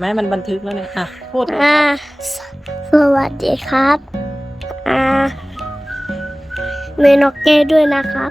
แม่มันบันทึกแล้วเนี่ยอะพูดอ่าสสวัสดีครับ อ่าเมนอกเก้ด้วยนะครับ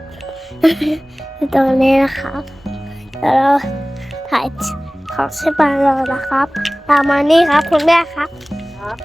ตรงนี้นะครับเดี๋ยวเราถ่ายของเชฟบานเรานะครับ ตามมานี่ครับคุณแม่ครับครับ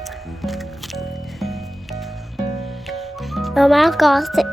เรามาก่อเสร็จ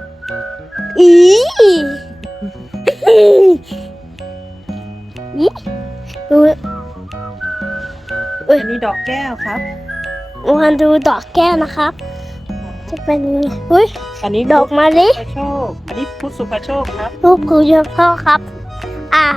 อีอีดู อันนี้ดอกแก้วครับ มาดูดอกแก้วนะครับ จะเป็นยังไงอุ้ยอันนี้ดอกมะลิพุทธโชค อันนี้พุทธสุภโชคครับ รูปครูเยอะพ่อครับ อะ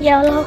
เดี๋ยวเรา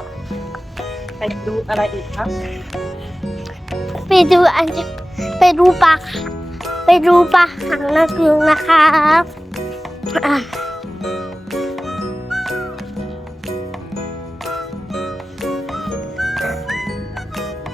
ไปดูอะไรอีกครับ ไปดูอันไปดูปลาไปดูปลาหางนกยุงนะครับ อะ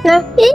นะอี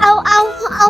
เอาเอาเอา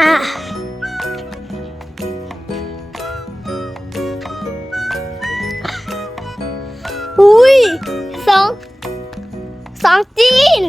อะอุ้ยสองสองจีน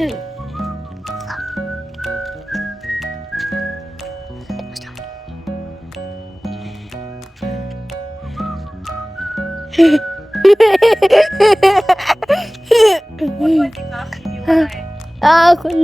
เออคุณ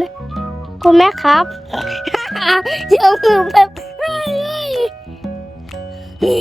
คุณแม่ครับเดี๋ยวมือแบบเฮ้ยเฮ้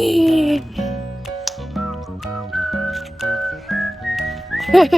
ย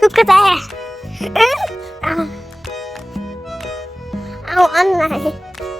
ตุ๊กตา เอาอันไหน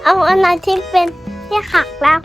เอาอันไหนที่เป็นที่หักแล้ว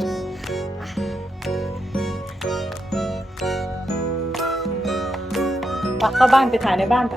ไปเข้าบ้านไปถ่ายในบ้านไป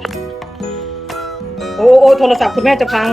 โอ้โอ้โทรศัพท์คุณแม่จะพัง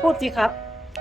พูดสิครับ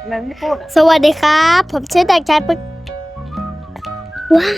ทำไมไม่พูดอะสวัสดีครับ ผมชื่อเด็กชายปึ๊กว้าว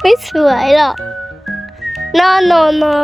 ไม่สวยหรอก no no no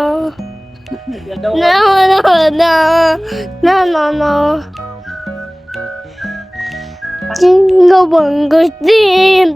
เดี๋ยวโดน no no no no no no จิงกะบังกะจีน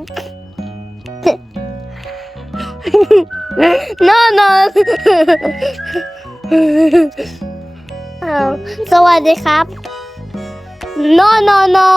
no no อ้าวสวัสดีครับ no no no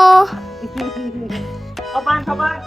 เข้าบ้านเข้าบ้าน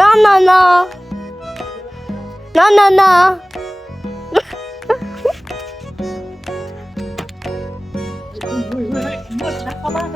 no no no no no no อุ้ยอุ้ยอุ้ยมืดนะเข้าบ้าน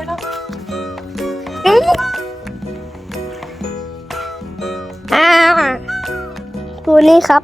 ดูนี่ครับ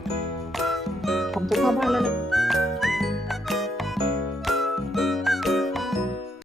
ผมจะเข้าบ้านแล้วนะ